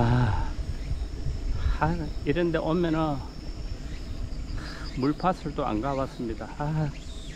아, 아 이런데 오면은 물파슬 도 안 가봤습니다. 아,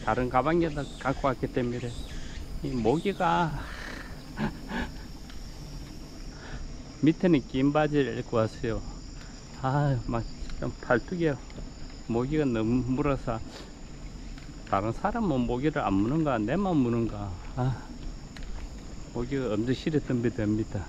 다른 가방에다 갖고 왔기 때문에 이 모기가 밑에는 긴 바지를 입고 왔어요. 아, 막좀 팔뚝에 모기가 너무 물어서 다른 사람은 모기를 안 무는가 내만 무는가 아, 모기가 엄청 실에 덤비됩니다.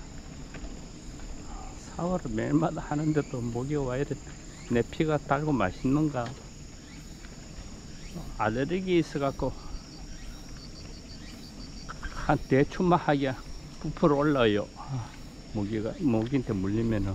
샤워를 매일마다 하는데도 모기가 와 이래? 내 피가 달고 맛있는가? 알레르기 있어갖고 한 대충만 하게 부풀어 올라요. 아, 모기가 모기한테 물리면은.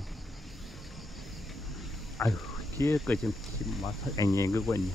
아유 뒤에 거 지금 마사 앵앵거든요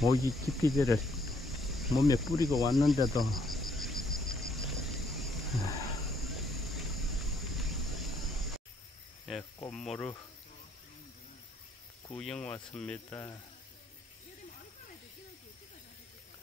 모기 기피제를 몸에 뿌리고 왔는데도 예, 꽃모루 구경 왔습니다.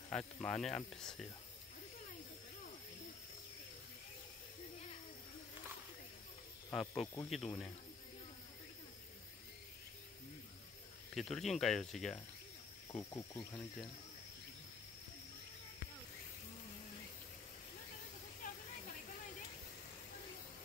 아직 많이 안 폈어요. 아, 뻐꾸기도 오네. 비둘기인가요, 저게? 꾹꾹꾹 하는 게.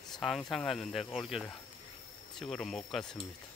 상상하는 내가 올겨를 찍으러 못 갔습니다.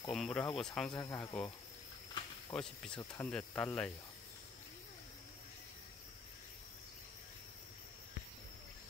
꽃무하고 상상하고 꽃이 비슷한데 달라요.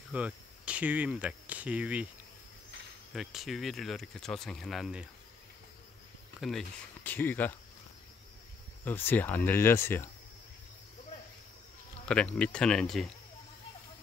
이거 키위입니다. 키위. 이 키위를 이렇게 조성해 놨네요. 근데 이 키위가 없어요. 안 열렸어요. 그래, 밑에는 이제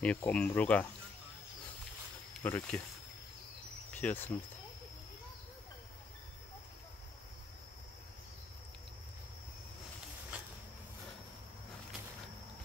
이 꽃무가 이렇게 피었습니다.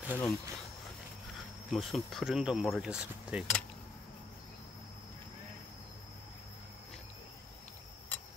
저는 무슨 풀인도 모르겠습니다. 이거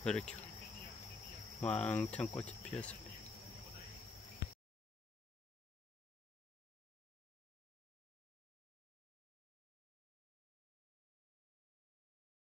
이렇게 왕창 꽃이 피었습니다.